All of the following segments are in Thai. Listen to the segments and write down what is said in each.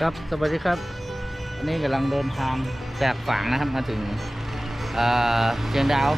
ครับสวัสดีครับวันนี้กำลังเดินทางจากฝางนะครับมาถึงเอ่อเชียงดาว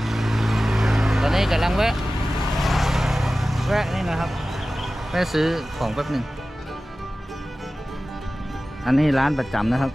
ตอนนี้กำลังแวะ แวะนี่นะครับแวะซื้อของแป๊บหนึ่งอันนี้ร้านประจำนะครับ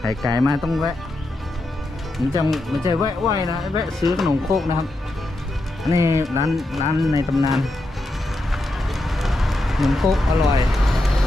ไข่ไก่มาต้องแวะมันจะมันจะแวะไหวนะแวะซื้อขนมโคกนะครับ อันนี้ร้านร้านในตำนานขนมโคกอร่อย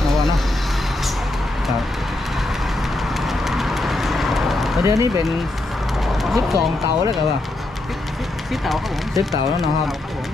นะวะเนาะ ครับประเดี๋ยวนี้เป็นสิบสองเตาแล้วกันวะที่เต๋าครับผมสิบเตาแล้วเนาะครับเต๋าครับผม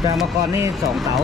แต่เมื่อก่อนนี่สองเตา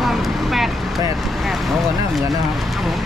ความแปดแปดแปดเอาก่อนหน้าเหมือนนะครับครับผม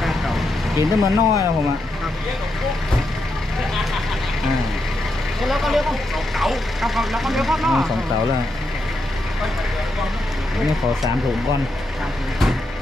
แปดเต๋ากินได้เหมือนน้อยนะผมอะครับอ่าแล้วก็เลี้ยวสองเต๋าครับครับแล้วก็เลี้ยวครับเนาะมีสองเตาแล้วอันนี่ขอสามถุงก่อนครับ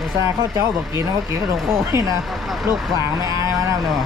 อุตส่าห์เข้าเจ้าบอกกินนะว่ากินขนมโค้กนี่นะ ลูกฝางไม่อายมาแล้วเนาะ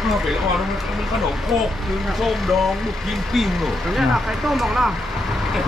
เมื่อไปอ่อนมันมีขนมโคกมีส้มดองลูกชิ้นปิ้งหนูเดี๋ยวนี้เราไข่ต้มของเรา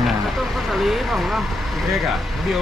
อ่าไข่ต้มข้าวสาลีของเราเด็กอะเดี๋ยว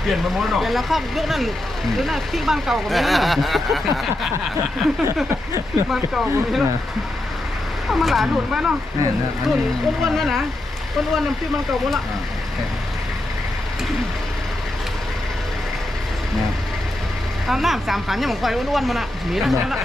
เปลี่ยนมาหมดหรอกเดี๋ยวเราครับยุคนั้นยุคนั้นที่บ้านเก่ากับนี้เลยบ้านเก่ากับนี้เลยเอามาหลาดุนไหมเนาะเนี่ยนะอันดุนนี้อ้วนๆนะนะอ้วนๆน้ำที่บ้านเก่าหมดละ อ่าโอเคเนี่ย ตามน้ำสามขันยังของคอยอ้วนๆมันอะมีแล้วนั่นละ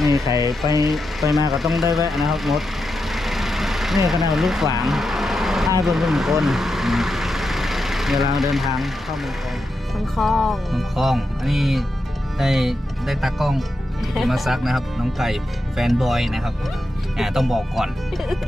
นี่ใครไปไปมาก็ต้องได้แวะนะครับมด นี่ขนาดลูกฝางอ้ายเป็นหนึ่งคนอืมเวลาเดินทางเข้าเมืองคลองมันคลองเมืองคลอง อันนี้ได้ได้ตากล้องที่มาซักนะครับ น้องไก่แฟนบอยนะครับอ่าต้องบอกก่อน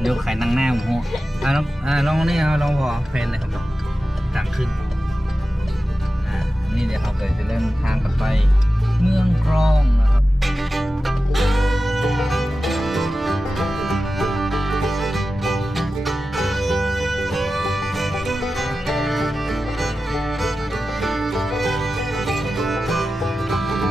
เดี๋ยวใครนั่งหน้าผมหัวอ่าลองอ่าลองนี่ครับลองพอแฟนเลยครับ ต่างขึ้นอ่านี่เดี๋ยวเราจะเริ่มทางกันไปเมืองกรองนะครับ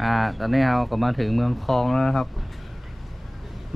อ่า ตอนนี้เราก็มาถึงเมืองคลองแล้วครับ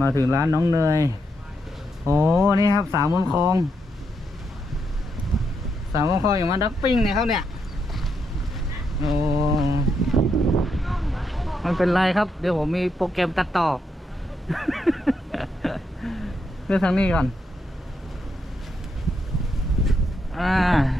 มาถึงร้านน้องเนย โอ้นี่ครับสาวเมืองคลอง สาวเมืองคลองอย่างมาดักปิ้งเนี่ยครับเนี่ย โอ้มันเป็นไรครับ เดี๋ยวผมมีโปรแกรมตัดต่อเรื่องทางนี้ก่อน อ่า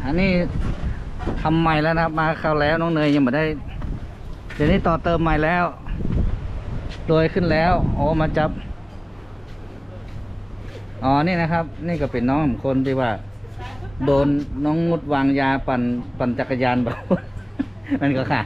อันนี้ทำใหม่แล้วนะครับ มาคราวแล้วน้องเนยยังไม่ได้ เดี๋ยวนี้ต่อเติมใหม่แล้วโดยขึ้นแล้วโอ้มาจับ อ๋อนี่นะครับ นี่ก็เป็นน้องของคนที่ว่า โดนน้องงดวางยาปั่นปั่นจักรยานแบบมันก็ค่ะ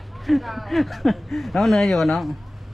น้องเนยอยู่กับน้อง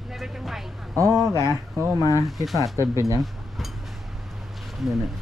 ในเป็นจังไหวค่ะอ๋อกะโอ้มาพิศาจเติมเป็นหยังเนี่ยเนี่ย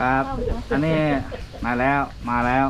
ครับ อันนี้มาแล้วมาแล้ว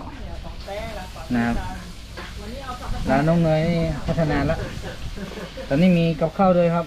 นะครับ ร้านน้องเนยนี่พัฒนาแล้วตอนนี้มีกับข้าวด้วยครับ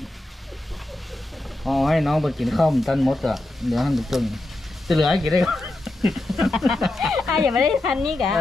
อ๋อให้น้องไปกินข้าวมันตันมดอะเหลือหันไปตึงจะเหลือให้กินได้ก็อะอย่าไม่ได้ทันนี่กะ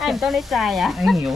อะมันต้องได้ใจอะไอ้หิว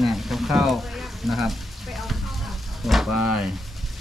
เนี่ยกับข้าวนะครับหัวไป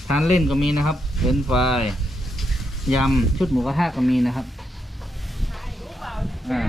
ทานเล่นก็มีนะครับเป็นไฟรายยำชุดหมูกระทะก็มีนะครับอ่า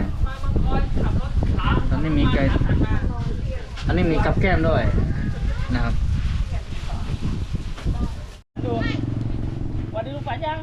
อันนี้มีไก่ อันนี้มีกับแก้มด้วยนะครับวันนี้ลูกฝันยัง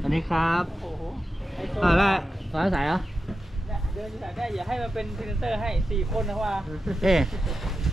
สวัสดีครับโอ้โหไฮโซอ่าแล้วฟ้าใสเหรอเนี่ยเดินอยู่ไหนได้อย่าให้มาเป็นพรีเซนเตอร์ให้สี่คนนะว่า เอ๊ะ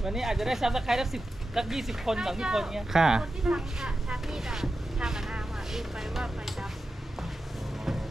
วันนี้อาจจะได้ซับสไครต์สักสิบสักยี่สิบคนสามสิบคนเงี้ยค่ะ คนที่ทำค่ะชาพี่อะทำกับน้ำอะลืมไปว่าไฟดับ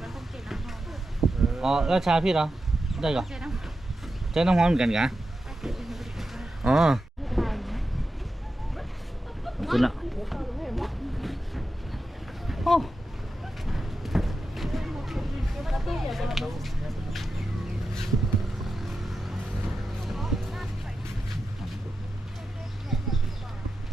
มันต้องเก็บน้ำหอมอ๋อแล้วชาพี่เหรอได้ก่อนใช้น้ำใช้น้ำร้อนเหมือนกันกะ อ๋อขอบคุณละโอ้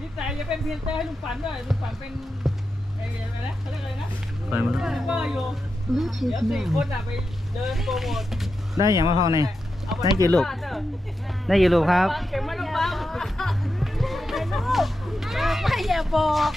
นี่แต่จะเป็นพรีเซนเตอร์ให้ลุงฝันด้วยลุงฝันเป็นไอ้อะไรนะเขาเรียกอะไรนะไปมาแล้วยูทูบเบอร์อยู่เดี๋ยวสี่คนอะไปเดินโปรโมทได้อย่างมาพอนี่เอา ปได้กี่ลูกบ้านเด้อได้กี่ลูกครับเก็บไว้ลูกบ้านอย่าบอก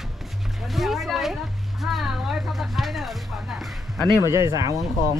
วันนี้เอาให้ได้สักห้าร้อยซับสไครต์เนอะลุงฝันอะอันนี้ไม่ใช่สาววังคอง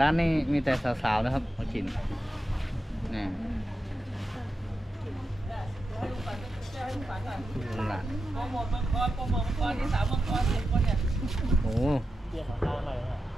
ร้านนี้มีแต่สาวๆนะครับมากินนี่ร้านโปรโมทมังกรโปรโมทมังกรที่สามมังกร สี่คนเนี่ยโอ้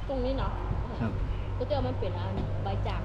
ตรงนี้เนาะครับก็จะเอามันเป็นอันใบจาก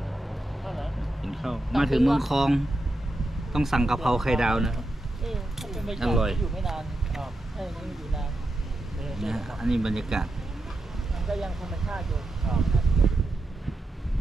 กินข้าวมาถึงเมืองคลอง ต้องสั่งกะเพราไข่ดาวนะครับเออถ้าเป็นใบอจากร่อย อยู่ไม่นานครับเอ้ยยังอยู่นานนะฮะอันนี้บรรยากาศมันก็ยังธรรมชาติอยู่ครับ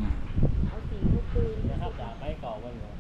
นะเอาสีลูกปืนนะครับจากไม่ก่อไว้อยู่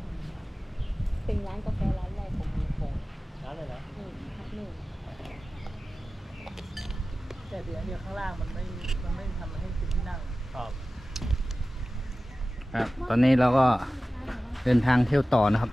เป็นร้านกาแฟร้านแรกของเมืองคงนั่นเลยนะอืมครับหนึ่ง แต่เดี๋ยวเดียวข้างล่างมันไม่มันไม่ทำให้เป็นที่นั่งครับครับ ตอนนี้เราก็เดินทางเที่ยวต่อนะครับ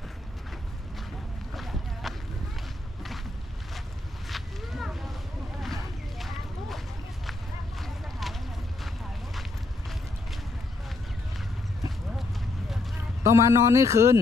ต้องมานอนนี่คืน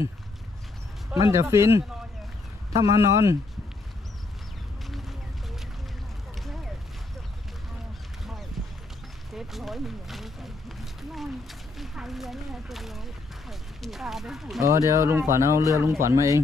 มันจะฟิน ถ้ามานอน เดี๋ยวลุงขวัญเอาเรือลุงขวัญมาเอง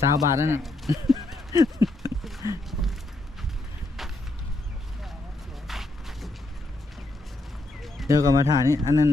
สาวบาทนั่นน่ะ เดี๋ยวก็มาถ่ายนี่อันนั้น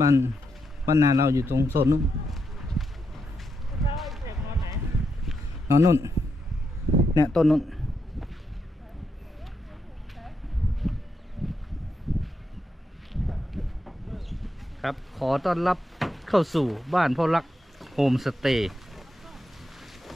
บ้านบ้านนาเราอยู่ตรงโซนนู้นนอนนู่นเนี่ยต้นนู้นครับขอต้อนรับ เข้าสู่บ้านพ่อรักโฮมสเตย์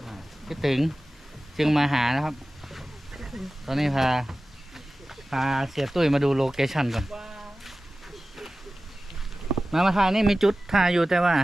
อ่าคิดถึงจึงมาหานะครับ ตอนนี้พา พาเสียตุ้ยมาดูโลเคชั่นก่อน มามาถ่ายนี่มีจุดถ่ายอยู่แต่ว่า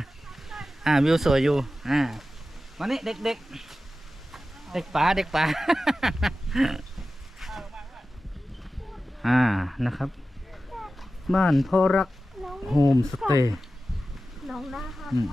อ่าวิวสวยอยู่ อ่ามานี่เด็กเด็กเด็กป่าเด็กป่าอ่านะครับ บ้านพ่อรักโฮมสเตย์ น้องหน้าค่ะอืม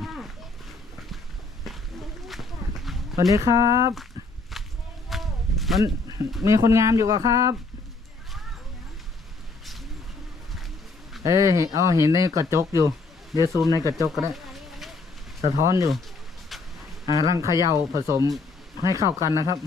สวัสดีครับ มันมีคนงามอยู่กับครับ เอ้ยเอาเห็นในกระจกอยู่ เดี๋ยวซูมในกระจกก็ได้ สะท้อนอยู่ อ่าร่างเขย่าผสมให้เข้ากันนะครับ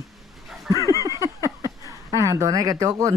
อาหารตัวในกระจกวุ่น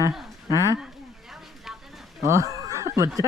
ฮะ ฮะ อ๋อหมดใจ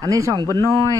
อันนี้ช่องเป็นน้อย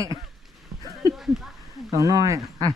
ช่องน้อยอะ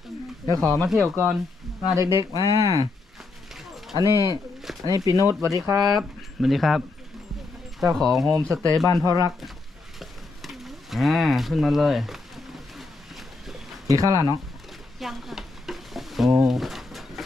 เดี๋ยวขอมาเที่ยวก่อนมาเด็กๆมาอันนี้อันนี้ปีนุชสวัสดีครับสวัสดีครับ เจ้าของโฮมสเตย์บ้านพ่อรักอ่าขึ้นมาเลยกินข้าวละเนาะยังค่ะโอ้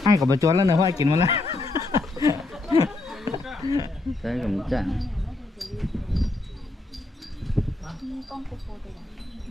ไอ้กับประจวนแล้วเนอะเพราะไอ้กินมาแล้วใช่กับจ้ะ กล้องโกโปรตัวใหญ่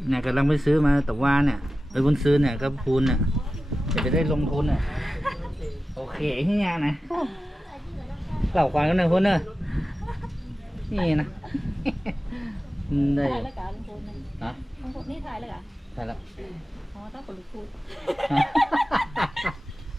เนี่ยกำลังไปซื้อมาแต่ว่าเนี่ยไปบุญซื้อเนี่ยก็พูนเนี่ยจะไปได้ลงทุนเนี่ยโอเคที่งานนะเหล่าควานกันหนึ่งคนเนอะนี่นะได้ถ่ายแล้วกันลุงพูนนะฮะลุงพูนนี่ถ่ายแล้วกันใช่แล้วอ๋อต้องกับลุงพูน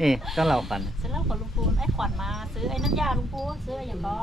นี่ก็เหล่าฟันเสร็จแล้วกับลุงพูนไอ้ขวัญมาซื้อไอ้น้ำยาลุงพูนซื้อไอ้อย่างก็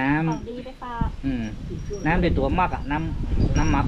น้ของดีไปฝากำอืม น้ำเด็ดตัวมักอะ น้ำน้ำมัก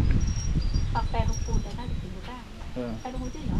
ฝากแฟนลุงพูนแต่น่าจะกินอยู่ได้เออแฟนลุงพูนชื่อเหรอ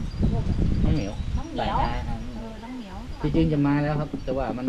น้ำเหนียวน้องเหมียวสาอ่าเออ น้องเหมียวที่จริงจะมาแล้วครับ แต่ว่ามัน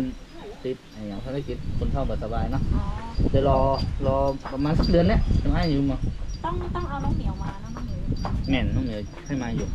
ติดไอ้อย่างภารกิจคนเข้าบัสบายเนาะอ๋อ เดี๋ยวรอรอประมาณสักเดือนเนี้ยจะมาให้อยู่มาต้องต้องเอาน้องเหมียวมานะน้องเหมียวแม่นน้องเหนือให้มาอยู่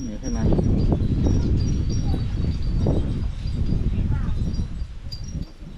เหนือให้มาอยู่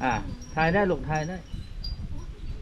อ่าถ่ายได้ลูกถ่ายได้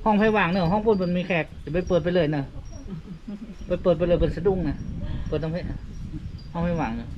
ห้องไฟว่างเนอะห้องพูดมันมีแขกจะไปเปิดไปเลยเนอะไปเปิดไปเลยเป็นสะดุ้งนะเปิดตรงนี้ห้องไฟว่างเนอะ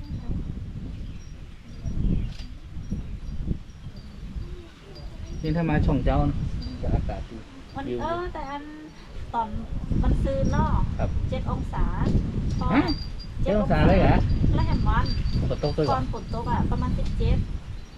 นี่ถ้ามาช่องเจ้านะจะอากาศดีมันวิวเอดีอแต่อันตอนมันซื้อเนาะครับเจ็ดองศาพอฮะเจ้าสาเลยเหรอแล้วแหมวันฝนตกด้วยก่ก่ออนนฝนตกอะประมาณสิบเจ็ด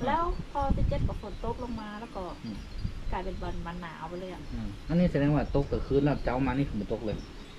แล้วพอสิบเจ็ดกับฝนตกลงมาแล้วก็ อืม กลายเป็นวันมันหนาวไปเลยอะอืมอันนี้แสดงว่าตกแต่คืนแล้วเจ้ามานี่คือมันตกเลย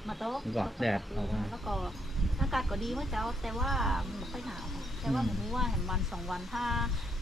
มาตกก่อนแดดออกมาแล้วก็อากาศก็ดีเมื่อเช้าแต่ว่ามันไม่ค่อยหนาวค่ะแต่ว่าอืม ผมรู้ว่าเห็นวันสองวันถ้า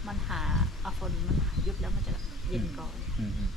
มันหาเอาฝนมันหยุดแล้วมันจะเย็นก่อน อืมอืม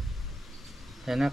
แต่นัก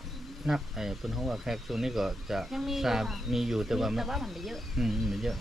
นักไอ้เป็นห้องว่าแขกช่วงนี้ก็จะยังมีอยู่ทราบค่ะ มีอยู่แต่ว่าไม่แต่ว่ามันไม่เยอะอืมมันเยอะ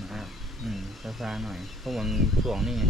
นะครับอืมซาซาๆหน่อยเพราะมันช่วงนี้ไง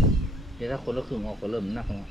เดี๋ยวถ้าคนละครึ่งออกก็เริ่มนักแล้ว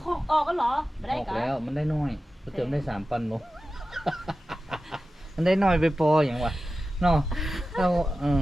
ของออกก็เหรอไม่ได้ออกกันแล้วมันได้น้อยก็เติมได้สามปันโม มันได้น้อยไปปออย่างวะเนาะเราเออ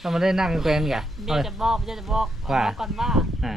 ถ้ามันได้นั่งแฟนกะเดี๋ยวจะบอกเดี๋ยวจะบอกว่าบอกก่อนว่า อ่า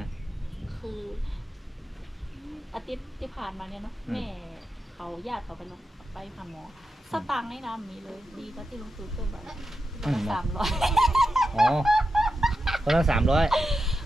คืออาทิตย์ที่ผ่านมาเนี่ยเนาะอืม แม่เขาญาติเขาไปลงไปหาหมอ สตางค์ในน้ำมีเลย ดีก็ที่ลุงตู่ตัวแบบสามร้อยอ๋อ คนละสามร้อย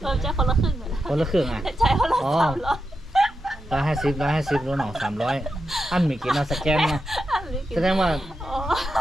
เออใช้คนละครึ่งเลยคนละครึ่งอะใช้คนละอ๋อสามร้อยร้อยห้าสิบร้อยห้าสิบรู้หนองสามร้อยอันมีกินเอาสแกนไงอันนี้กินแสดงว่าอ๋อ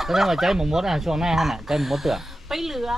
แสดงว่าใจหมูมดอะช่วงหน้าฮะน่ะใจหมูมดเตือกไปเหลือ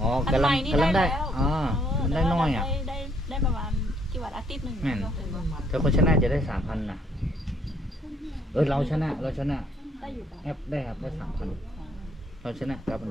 อ๋ออันกำลัใหงม่นี่กำลังได้ได้แล้วอ๋อมันได้น้อยอะได้ได้ได้ประมาณกี่วันอาทิตย์หนึ่งแม่นก็ถึงแต่คนชนะจะได้สามพันนะเออเราชนะเราชนะได้อยู่กันแอปได้ครับได้สามพัน เราชนะกับมัน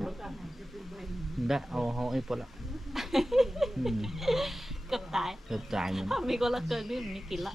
ได้เอาเอาไอ้ปลดละอืมเกือบตาย เกือบจ่ายมันมีคนละเกินนี่มีกินละ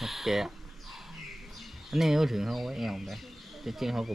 โอเคอันนี้ก็ถึงเขาไว้แอวไปจริงๆเขาก็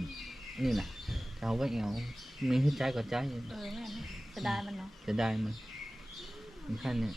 นี่นะแต่เขาไว้แอวมีให้ใจก็ใจเออแม่นจะได้มันเนาะจะได้มันมันขั้นเนี่ย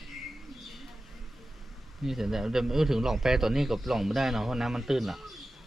นี่เสียดายแต่ไม่ถึงหลองแปรตอนนี้กับหลองไม่ได้เนาะเพราะน้ำมันตื้นล่ะ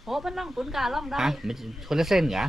โอ้เป็นล่องปุ้นกาล่องได้ฮะไม่ใช่คนละเส้นเหรอ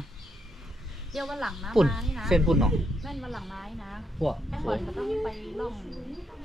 เดี๋ยววันหลังนะปุ่นมานี่นะเส้นปุ่นเนาะแม่นวันหลังไม้นะพวกไอ้สควยนก็ต้องไปล่อง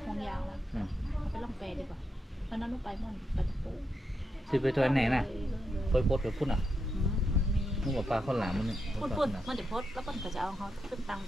ห่วงยาวแล้วอืมไปล่องแปรดีกว่าเพราะนั้นลูกไปม่อนไปตะปูสิไปตัวไหนน่ะไปไปโพดไปพุ่นอะอืมมันมีนึกว่าปลาข้าวหลามมันเนี่ยปุ่นปุ่นมันจะพดแล้วปุ่นก็จะเอาเขาขึ้นตัง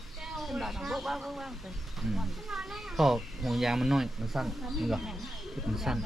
ขึ้นดอยตังเบิกว่าเบิกว่าไปอืมม่อนพ่อห่วงยางมันน้อยมันสั้นนี่ก็แม่นมันสั้น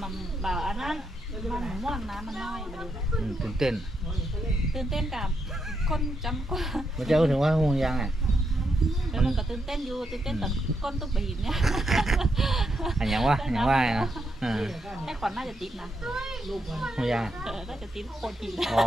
มันบ่าวอันนั้น มันม่วนนะมันน้อยไปดูอืมตื่นเต้นตื่นเต้นกับคนจำกว่ามันจะเอาถึงว่าห่วงยางอะแล้วมันก็ตื่นเต้นอยู่ตื่นเต้นตอนก้นตุ๊กไปหินเนี่ยอันยังว่าอันยังว่านะอ่าให้ขวัญน่าจะติดนะไม่ยากเออน่าจะติดโคตรหินอ๋อ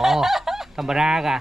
ธรรมดากะ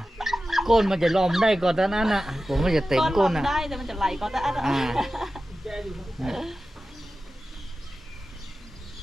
ก้นมันจะล้อมได้ก่อนตอนนั้นน่ะ ผมก็จะเต็มก้นลอะงได้แต่มันจะไหลก็แต่อันอ่า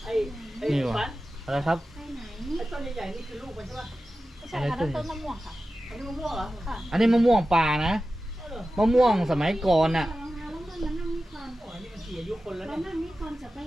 ไอ้ไอ้นี่วะฝัน อะไรครับไอ้ต้นใหญ่ๆนี่คือลูกมันใช่ปะไม่ใช่ค่ะนั่นต้นมะม่วงค่ะ อันนี้มะม่วงเหรอค่ะอันนี้มะม่วงป่านะมะม่วงสมัยก่อนอะโอ้ยนี่มันเสียอายุคนแล้วเนี่ย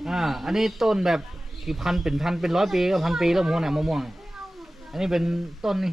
อ่า อันนี้ต้นแบบกี่พันเป็นพันเป็นร้อยปีก็พันปีแล้วมะม่วงเนี่ยมะม่วงอันนี้เป็นต้นนี่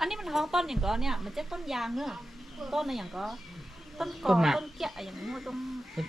อันนี้มันท้องต้นอย่างก็เนี่ย มันจะต้นยางเนอะต้นอะไรอย่างก็ ต้นกอต้นเกี้ยอย่างนี้ต้น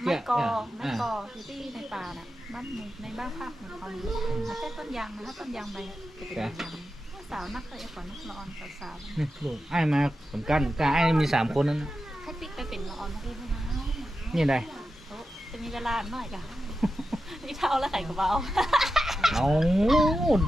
ไม้กอไม้กออยู่ที่ในป่าน่ะบ้านในในบ้านภาคเหมือนเขามันจะต้นยางนะถ้าต้นยางใบจะเป็นยางสาวนักเลยก่อนนักละออนสาวนี่ลูกไอ้มาสำคัญกาไอ้มีสามคนนั้นนะๆให้ปิ๊กไปเป็นละออนที่นะนี่ไดโอ้จะมีเวลาหน่อยกันนี่เท่าแล้วไข่กระเบาเอา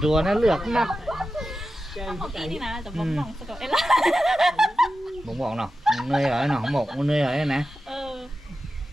ดัวนะเลือกนัก แกอเมื่ยู่อที่ไหนกี้นี่นะจะบอกมองสะกดเอ้ล่ะผมบอกเนาะเนยเหรอเนาะบอกเนยเหรอนะเออ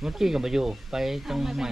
เมื่อกี้กับมาอยู่ไปตรงใหม่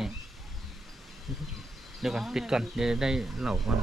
เดี๋ยวก่อนปิดก่อนเดี๋ยวได้เหล่าก่อน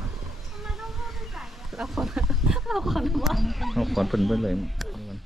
เราคนเราคนว่าเอาก่อนเพิ่นเพิ่นเลยเดี๋ยวก่อน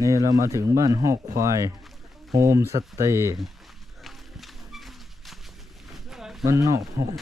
นี่เรามาถึงบ้านหอกควายโฮมสเตย์ บ้านนอกหอก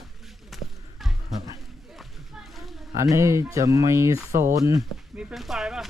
ครับอันนี้จะมีโซน มีเป็นไฟรายป่ะ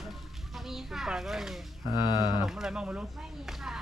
มีเป็นค่ะไฟรายก็ไม่มีเอ่อขนมอะไรบ้างไม่รู้ไม่มีค่ะ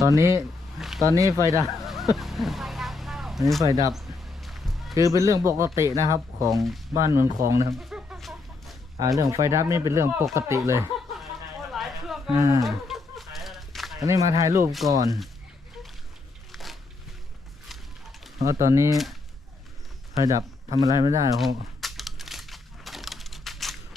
ตอนนี้ตอนนี้ไฟดับไฟดับเข้าตอนนี้ไฟดับ คือเป็นเรื่องปกตินะครับ ของบ้านเมืองคลองนะครับ อ่าเรื่องไฟดับนี่เป็นเรื่องปกติเลยหลายเครื่องอ่าอันนี้มาถ่ายรูปก่อน เพ ราะตอนนี้ไฟดับทำอะไรไม่ได้เพราะ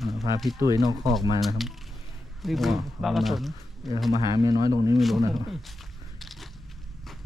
อ่าพาพี่ตุ้ยนอกคอกมานะครับรีวิวบางกระสุนเดี๋ยวเขามาหาเมียน้อยตรงนี้ไม่รู้นะครับ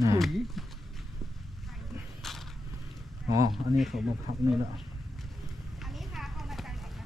น่ะปุ๋ยอ๋อ อันนี้เขามาพักนี่แล้วอันนี้ค่ะเข้ามาจากไหนนะ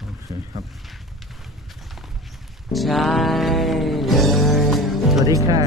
โอเคครับใช่เลย สวัสดีค่ะ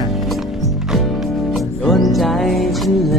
โดนใจฉันเล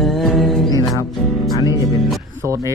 ย นี่นะครับ อันนี้จะเป็นโซน A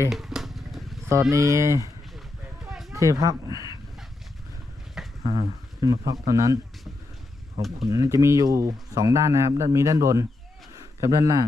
โซน A ที่พัก อ่าที่มาพักตอนนั้นขอบคุณจะมีอยู่สองด้านนะครับ ด้านมีด้านบน กับด้านล่าง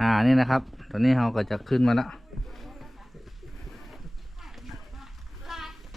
อ่านี่นะครับ ตอนนี้เราก็จะขึ้นมาแล้ว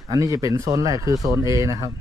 อันนี้จะเป็นโซนแรกคือโซน A นะครับ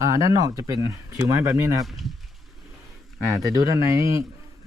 อ่า ด้านนอกจะเป็นผิวไม้แบบนี้นะครับ อ่า แต่ดูด้านในนี่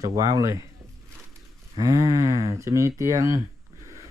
จะว้าวเลย อ่า จะมีเตียง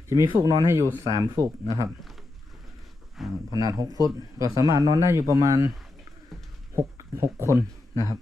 จะมีฟูกนอนให้อยู่สามฟูกนะครับอ่าขนาดหกฟุตก็สามารถนอนได้อยู่ประมาณหกหกคนนะครับ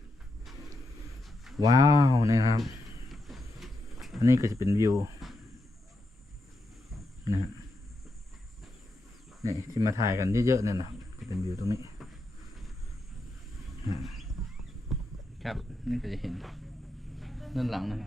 ว้าวนี่นะครับ อันนี้ก็จะเป็นวิวนะฮะ นี่ที่มาถ่ายกันเยอะๆเนี่ยนะจะเป็นวิวตรงนี้ครับนี่ก็จะเห็นด้านหลังนะ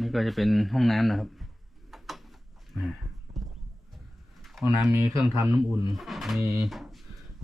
นี่ก็จะเป็นห้องน้ำนะครับห้องน้ำมีเครื่องทำน้ำอุ่น มี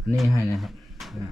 อันนี้ให้นะครับอ่า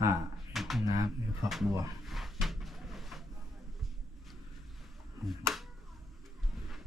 อ่าห้องน้ำมีฝักบัวอืม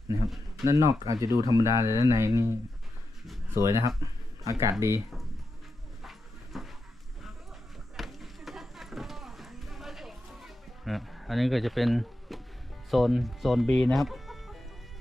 นะครับด้านนอกอาจจะดูธรรมดาเลยด้านในนี่สวยนะครับ อากาศดี อันนี้ก็จะเป็นโซนโซน B นะครับ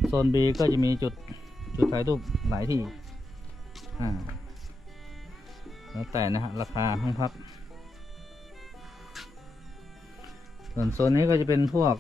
โซน B ก็จะมีจุดจุดถ่ายรูปหลายที่อ่าแล้วแต่นะฮะราคาห้องพัก ส่วนโซนนี้ก็จะเป็นพวก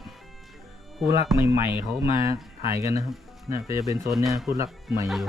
คู่รักใหม่ ๆเขามาถ่ายกันนะครับน่าก็จะเป็นโซนเนี้ยคู่รักใหม่อยู่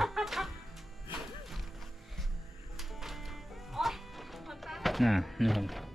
น่านี่ครับ